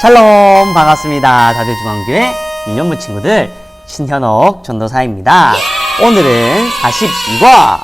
샬롬 반갑습니다. 다대중앙교회 유년부 친구들 신현옥 전도사입니다. 오늘은 42과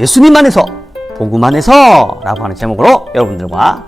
예수님 안에서 복음 안에서 라고 하는 제목으로 여러분들과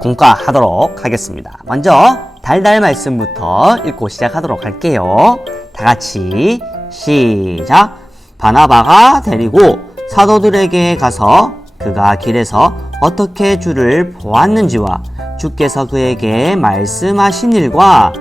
공과하도록 하겠습니다. 먼저 달달 말씀부터 읽고 시작하도록 할게요. 다 같이 시작. 바나바가 데리고 사도들에게 가서 그가 길에서 어떻게 주를 보았는지와 주께서 그에게 말씀하신 일과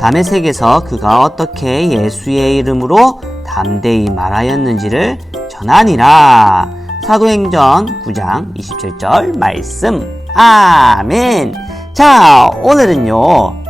담에색에서 그가 어떻게 예수의 이름으로 담대히 말하였는지를 전하니라. 사도행전 9장 27절 말씀. 아멘. 자, 오늘은요,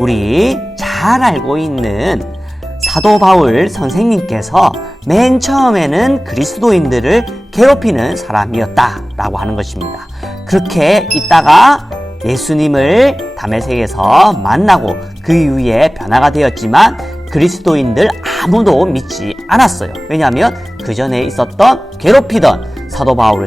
우리 잘 알고 있는 사도 바울 선생님께서 맨 처음에는 그리스도인들을 괴롭히는 사람이었다라고 하는 것입니다. 그렇게 있다가 예수님을 담에색에서 만나고 그 이후에 변화가 되었지만 그리스도인들 아무도 믿지 않았어요. 왜냐하면 그 전에 있었던 괴롭히던 사도 바울을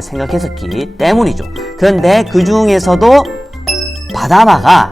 생각했었기 때문이죠. 그런데 그 중에서도 바다마가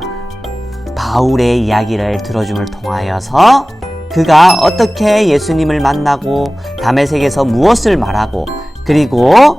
바울의 이야기를 들어줌을 통하여서 그가 어떻게 예수님을 만나고 담에색에서 무엇을 말하고 그리고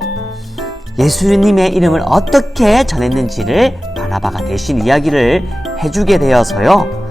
예수님의 이름을 어떻게 전했는지를 바나바가 대신 이야기를 해주게 되어서요.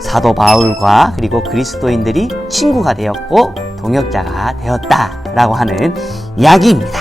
사도 바울과 그리고 그리스도인들이 친구가 되었고 동역자가 되었다라고 하는 이야기입니다.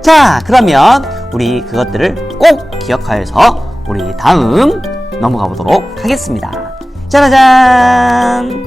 자, 그러면 우리 그것들을 꼭 기억하여서 우리 다음 넘어가 보도록 하겠습니다. 짜라잔!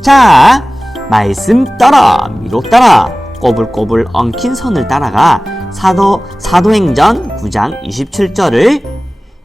자, 말씀 따라 미로 따라 꼬불꼬불 엉킨 선을 따라가 사도 사도행전 9장 27절을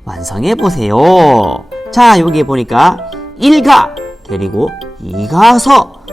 완성해 보세요. 자, 여기 보니까 일가 데리고 이가서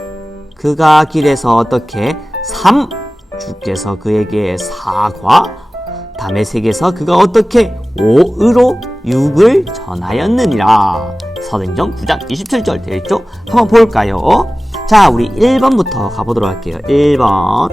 그가 길에서 어떻게 삼 주께서 그에게 사과 담에색에서 그가 어떻게 오으로 육을 전하였느니라. 사도행전 9장 27절 되어 있죠? 한번 볼까요? 자, 우리 1번부터 가보도록 할게요. 1번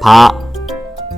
바,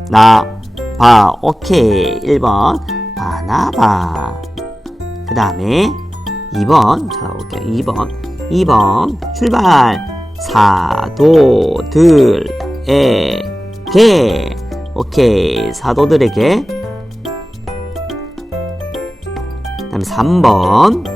나, 바. 오케이. 1번 바나바. 그 다음에 2번 찾아볼게요. 2번 2번 출발 사도들에게 오케이 사도들에게 그 다음에 3번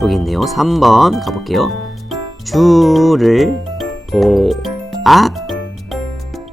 여기 있네요 3번 가볼게요 주를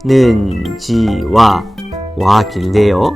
보았는지와 와 길네요?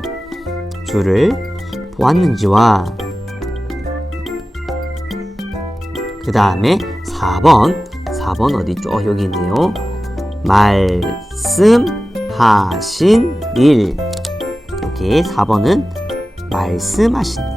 주를 보았는지와 그 다음에 4번 4번 어디있죠? 어, 여기 있네요. 말씀하신 일. 여기 4번은 말씀하신 일.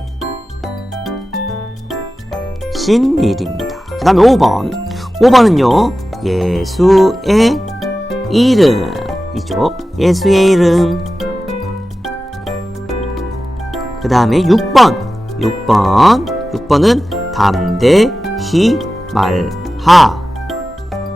신 일입니다. 그 다음에 5번. 5번은요 예수의 이름이죠 예수의 이름 그 다음에 6번. 6번. 6번은 담대히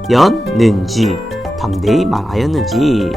말하였는지. 담대히 말하였는지.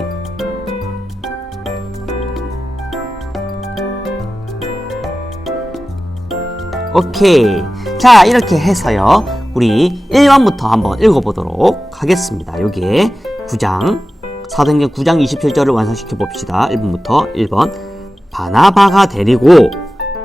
오케이. 자 이렇게 해서요. 우리 1번부터 한번 읽어보도록 하겠습니다. 여기에 9장 사도행전 9장 27절을 완성시켜 봅시다. 1번부터 1번 바나바가 데리고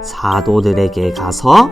사도들에게 가서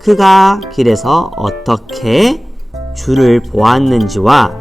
그가 길에서 어떻게 주를 보았는지와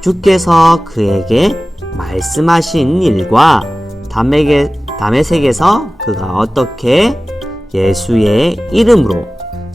주께서 그에게 말씀하신 일과 담에게, 담에색에서 그가 어떻게 예수의 이름으로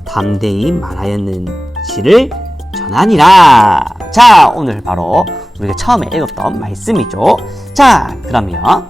담대히 말하였는지를 전하니라. 자, 오늘 바로 우리가 처음에 읽었던 말씀이죠. 자, 그러면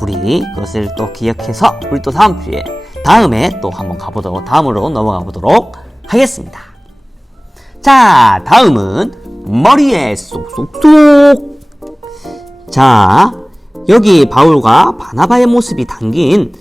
우리 그것을 또 기억해서 우리 또 다음 주에 다음에 또 한번 가보도록 다음으로 넘어가 보도록 하겠습니다. 자, 다음은 머리에 쏙쏙쏙. 자, 여기 바울과 바나바의 모습이 담긴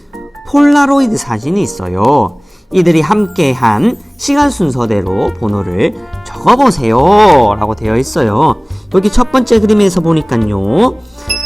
폴라로이드 사진이 있어요. 이들이 함께한 시간 순서대로 번호를 적어보세요. 라고 되어 있어요. 여기 첫 번째 그림에서 보니까요.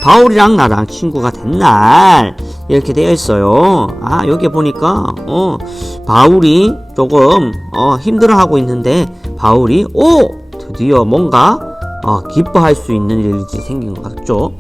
바울이랑 나랑 친구가 된 날. 이렇게 되어 있어요. 아, 여기 보니까, 어, 바울이 조금, 어, 힘들어하고 있는데, 바울이, 오! 드디어 뭔가, 어, 기뻐할 수 있는 일이 생긴 것 같죠.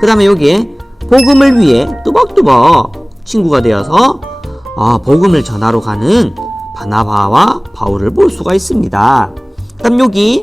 그 다음에 여기에, 복음을 위해 뚜벅뚜벅 친구가 되어서, 어, 복음을 전하러 가는 바나바와 바울을 볼 수가 있습니다. 그다음 여기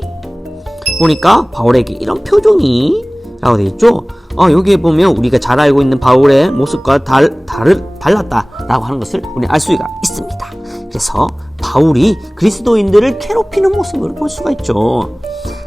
보니까 바울에게 이런 표정이 라고 되어 있죠. 어, 여기에 보면 우리가 잘 알고 있는 바울의 모습과 달, 다르, 달랐다라고 하는 것을 우리 알 수가 있습니다. 그래서 바울이 그리스도인들을 괴롭히는 모습을 볼 수가 있죠.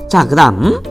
자, 그 다음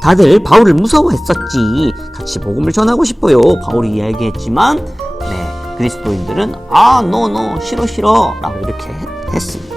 다들 바울을 무서워했었지. 같이 복음을 전하고 싶어요. 바울이 이야기했지만 네, 그리스도인들은 아, 노, 노, 싫어, 싫어 라고 이렇게 했, 했습니다.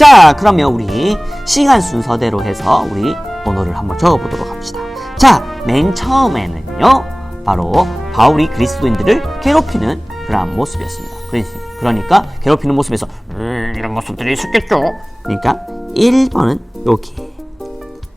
자, 그러면 우리 시간 순서대로 해서 우리 번호를 한번 적어보도록 합시다. 자, 맨 처음에는요, 바로 바울이 그리스도인들을 괴롭히는 그러한 모습이었습니다. 그러니- 그러니까 괴롭히는 모습에서 음, 이런 모습들이 있었겠죠. 그러니까 1번은 여기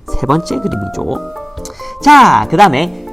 세 번째 그림이죠. 자, 그 다음에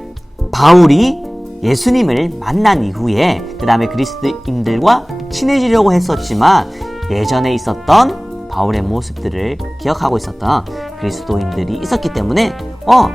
바울이 예수님을 만난 이후에 그 다음에 그리스도인들과 친해지려고 했었지만 예전에 있었던 바울의 모습들을 기억하고 있었던 그리스도인들이 있었기 때문에 어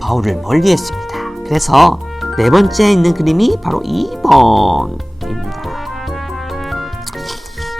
바울을 멀리했습니다. 그래서 네 번째에 있는 그림이 바로 2번입니다.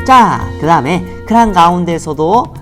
자, 그 다음에 그런 가운데서도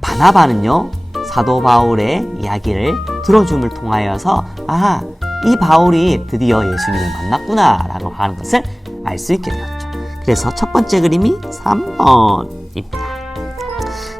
바나바는요 사도 바울의 이야기를 들어줌을 통하여서 아, 이 바울이 드디어 예수님을 만났구나라고 하는 것을 알 수 있게 되었죠. 그래서 첫 번째 그림이 3번입니다.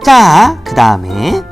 자, 그 다음에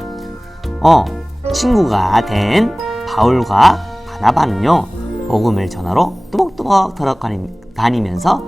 어, 친구가 된 바울과 바나바는요 복음을 전하러 뚜벅뚜벅 돌아다니면서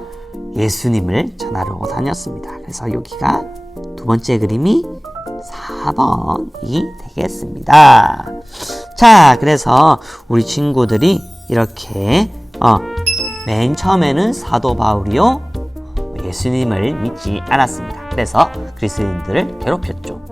예수님을 전하러 다녔습니다. 그래서 여기가 두 번째 그림이 4번이 되겠습니다. 자, 그래서 우리 친구들이 이렇게 어, 맨 처음에는 사도 바울이요 예수님을 믿지 않았습니다. 그래서 그리스도인들을 괴롭혔죠.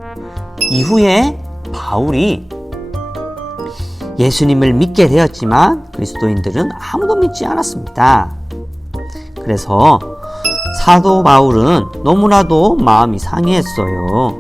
이후에 바울이 예수님을 믿게 되었지만 그리스도인들은 아무도 믿지 않았습니다. 그래서 사도 바울은 너무나도 마음이 상해했어요.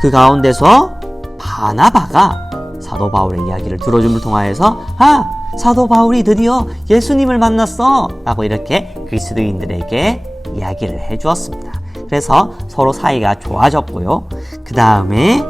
그 가운데서 바나바가 사도 바울의 이야기를 들어줌을 통하여서 아 사도 바울이 드디어 예수님을 만났어 라고 이렇게 그리스도인들에게 이야기를 해주었습니다. 그래서 서로 사이가 좋아졌고요. 그 다음에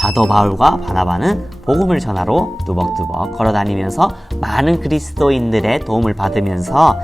사도 바울과 바나바는 복음을 전하러 뚜벅뚜벅 걸어다니면서 많은 그리스도인들의 도움을 받으면서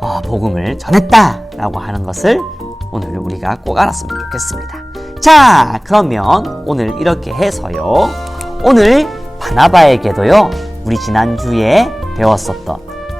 어, 복음을 전했다라고 하는 것을 오늘 우리가 꼭 알았으면 좋겠습니다. 자, 그러면 오늘 이렇게 해서요. 오늘 바나바에게도요. 우리 지난주에 배웠었던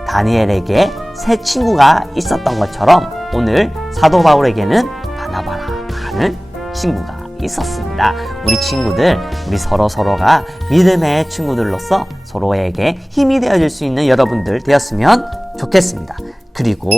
다니엘에게 새 친구가 있었던 것처럼 오늘 사도 바울에게는 바나바라 하는 친구가 있었습니다. 우리 친구들, 우리 서로 서로가 믿음의 친구들로서 서로에게 힘이 되어줄 수 있는 여러분들 되었으면 좋겠습니다. 그리고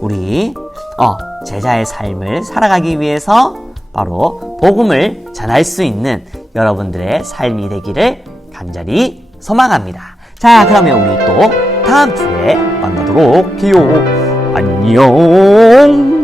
우리 어, 제자의 삶을 살아가기 위해서 바로 복음을 전할 수 있는 여러분들의 삶이 되기를 간절히 소망합니다. 자, 그러면 우리 또 다음 주에 만나도록 해요. 안녕.